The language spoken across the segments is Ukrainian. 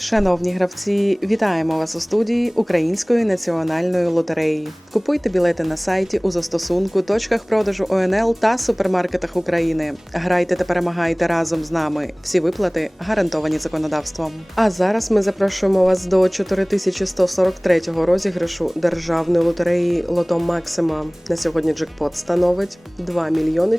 Шановні гравці, вітаємо вас у студії Української національної лотереї. Купуйте білети на сайті у застосунку, точках продажу ОНЛ та супермаркетах України. Грайте та перемагайте разом з нами. Всі виплати гарантовані законодавством. А зараз ми запрошуємо вас до 4143-го розіграшу державної лотереї Лото Максима. На сьогодні джекпот становить 2 мільйони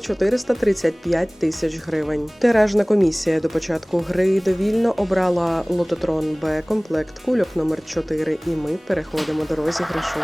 435 тисяч гривень. Тиражна комісія до початку гри довільно обрала лототрон Б комплект кульок номер 4 і ми переходимо до розіграшу.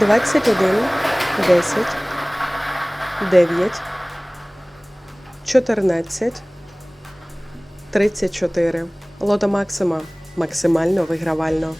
Двадцять один, десять, дев'ять, чотирнадцять, тридцять чотири. Лото Максима. Максимально вигравально.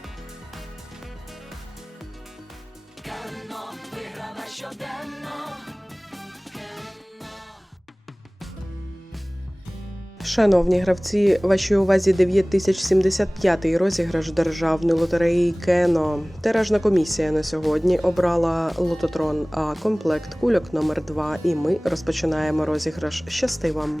Шановні гравці, вашій увазі 9075 розіграш державної лотереї Кено. Тиражна комісія на сьогодні обрала лототрон А комплект кульок номер 2 і ми розпочинаємо розіграш. Щасти вам!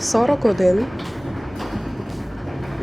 Сорок один,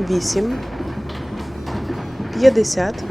вісім, п'ятдесят,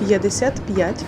п'ятдесят п'ять,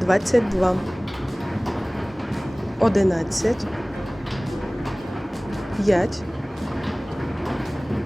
двадцять два, одинадцять, п'ять,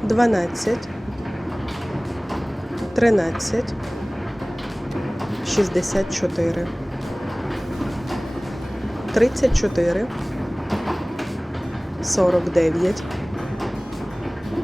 дванадцять, тринадцять, шістдесят чотири, тридцять чотири, сорок дев'ять.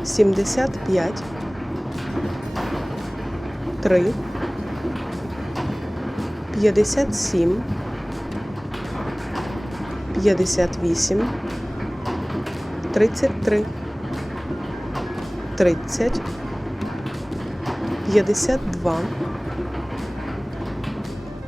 75 3 57 58 33 30 52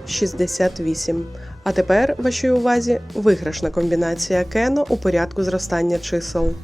68. А тепер вашій увазі виграшна комбінація кено у порядку зростання чисел.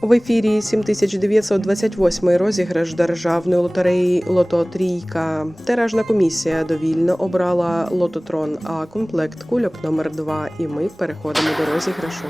В ефірі 7928 розіграш державної лотереї Лото Трійка. Тиражна комісія довільно обрала лототрон А комплект кульок номер 2 і ми переходимо до розіграшу.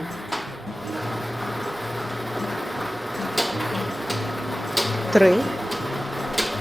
Три,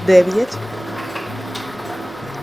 дев'ять,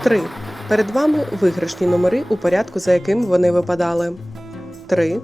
три. Перед вами виграшні номери у порядку, за яким вони випадали. Три,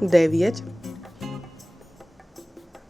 дев'ять.